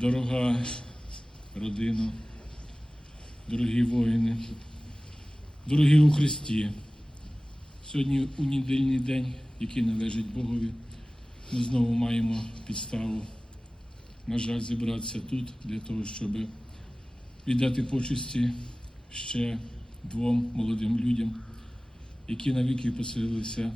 Дорога родина, дорогі воїни, дорогі у Христі. Сьогодні у недільний день, який належить Богові, ми знову маємо підставу, на жаль, зібратися тут для того, щоб віддати почесті ще двом молодим людям, які навіки поселилися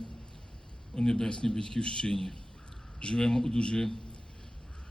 у небесній батьківщині. Живемо у дуже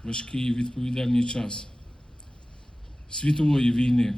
важкий і відповідальний час світової війни,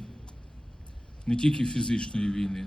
не тільки фізичної війни,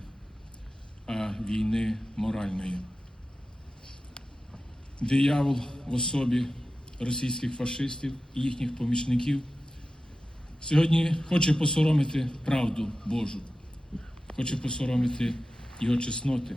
а війни моральної. Диявол в особі російських фашистів і їхніх помічників сьогодні хоче посоромити правду Божу, хоче посоромити його чесноти,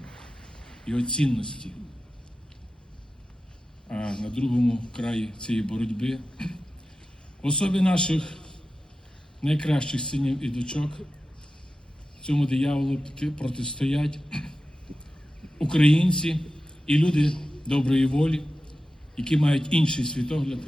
його цінності. А на другому краї цієї боротьби в особі наших найкращих синів і дочок цьому дияволу протистоять українці і люди доброї волі, які мають інший світогляд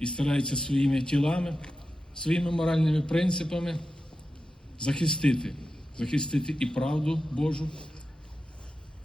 і стараються своїми тілами, своїми моральними принципами захистити, захистити і правду Божу,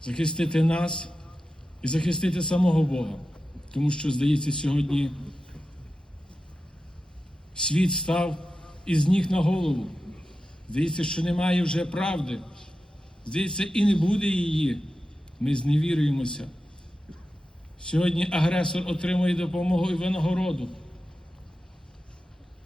захистити нас і захистити самого Бога. Тому що, здається, сьогодні світ став із ніг на голову. Здається, що немає вже правди. Здається, і не буде її. Ми зневірюємося. Сьогодні агресор отримує допомогу і винагороду.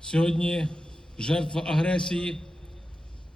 Сьогодні жертва агресії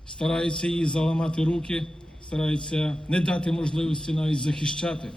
старається їй заламати руки, старається не дати можливості навіть захищати,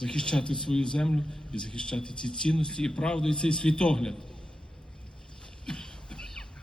захищати свою землю і захищати ці цінності і правду, і цей світогляд.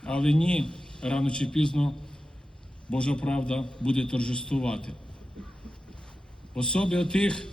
Але ні, рано чи пізно Божа правда буде торжествувати. В особі отих,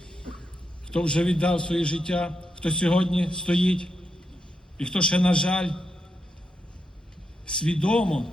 хто вже віддав своє життя, хто сьогодні стоїть, і хто ще, на жаль, свідомо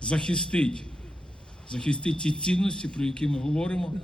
захистить, захистить ті цінності, про які ми говоримо,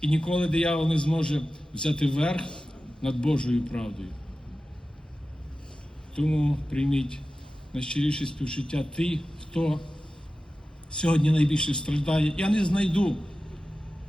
і ніколи диявол не зможе взяти верх над Божою правдою. Тому прийміть найщиріше співчуття ті, хто сьогодні найбільше страждає. Я не знайду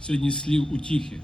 сьогодні слів утіхи.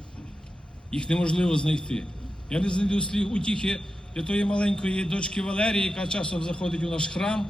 Їх неможливо знайти. Я не знайду слів утіхи для тої маленької дочки Валерії, яка часом заходить у наш храм,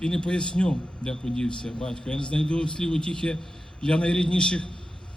і не поясню, де подівся батько. Я не знайду слів утіхи для найрідніших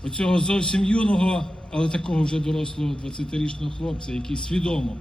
оцього зовсім юного, але такого вже дорослого 20-річного хлопця, який свідомо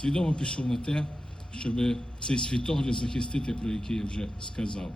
свідомо пішов на те, щоб цей світогляд захистити, про який я вже сказав.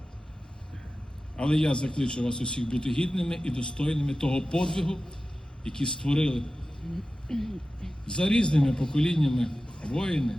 Але я закличу вас усіх бути гідними і достойними того подвигу, який створили за різними поколіннями воїни,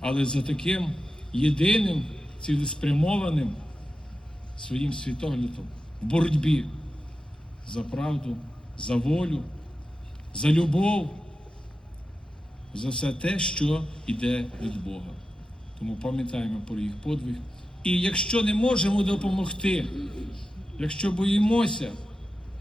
але за таким єдиним, цілеспрямованим своїм світоглядом в боротьбі за правду, за волю, за любов за все те, що йде від Бога. Тому пам'ятаємо про їх подвиг. І якщо не можемо допомогти, якщо боїмося,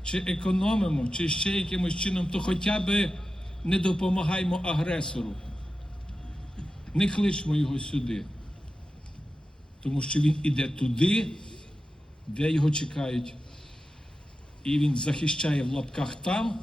чи економимо, чи ще якимось чином, то хоча б не допомагаймо агресору, не кличмо його сюди, тому що він іде туди, де його чекають, і він захищає в лапках там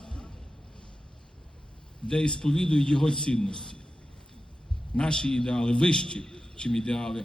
де і сповідують його цінності. Наші ідеали вищі, чим ідеали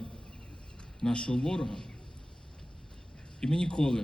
нашого ворога. І ми ніколи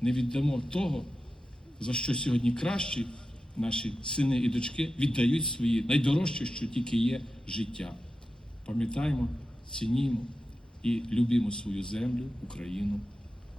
не віддамо того, за що сьогодні кращі наші сини і дочки віддають свої найдорожче, що тільки є життя. Пам'ятаємо, цінімо і любимо свою землю, Україну.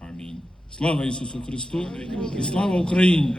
Амінь. Слава Ісусу Христу і слава Україні!